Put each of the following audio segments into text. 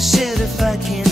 shit if I can't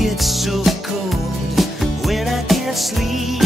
It's so cold when I can't sleep.